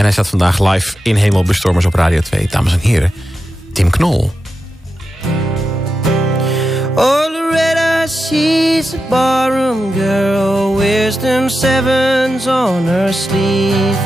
En hij staat vandaag live in Hemelbestormers op Radio 2. Dames en heren, Tim Knol. Oh, Loretta, she's a barroom girl. Wears them sevens on her sleeve.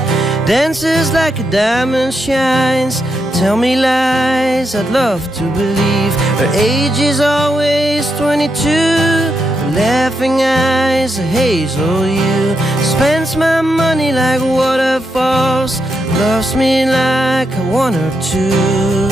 Dances like a diamond shines. Tell me lies, I'd love to believe. Her age is always 22. Laughing eyes, hazel you Spends my money like waterfalls. Loves me like one or two.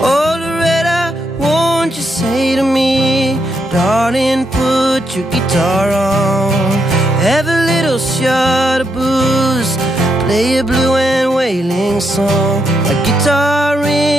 Oh, Loretta, won't you say to me, darling, put your guitar on. Have a little shot of booze, play a blue and wailing song. A guitar the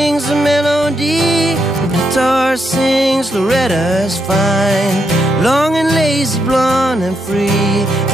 sings Loretta's fine. Long and lazy, blonde and free,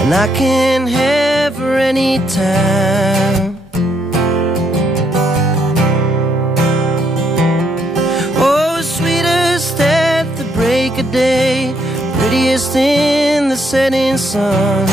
and I can have her anytime. Oh, sweetest at the break of day, prettiest in the setting sun.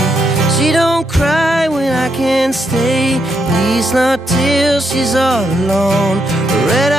She don't cry when I can't stay, please not till she's all alone. Red,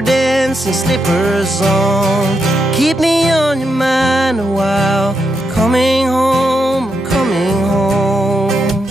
your dancing slippers on. Keep me on your mind a while. Coming home, coming home.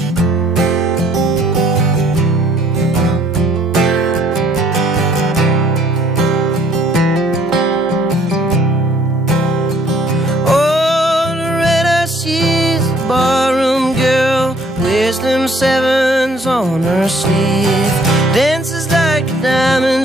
Oh, Loretta, she's a barroom girl. Wears them sevens on her sleeve. Diamond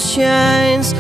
shines.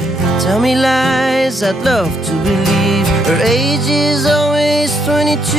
Tell me lies, I'd love to believe. Her age is always 22.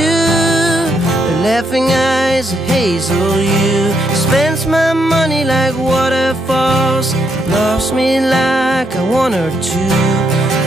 Her laughing eyes, hazel you Spends my money like waterfalls. Loves me like I want her to.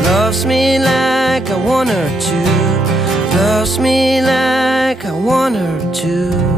Loves me like I want her to. Loves me like I want her to.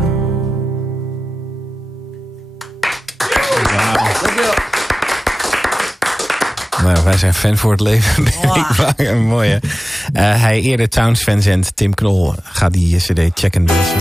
Nou, wij zijn fan voor het leven. Wow. Mooi hè? Uh, hij eerder Towns fan zendt. Tim Knol. Ga die cd checken. Dus.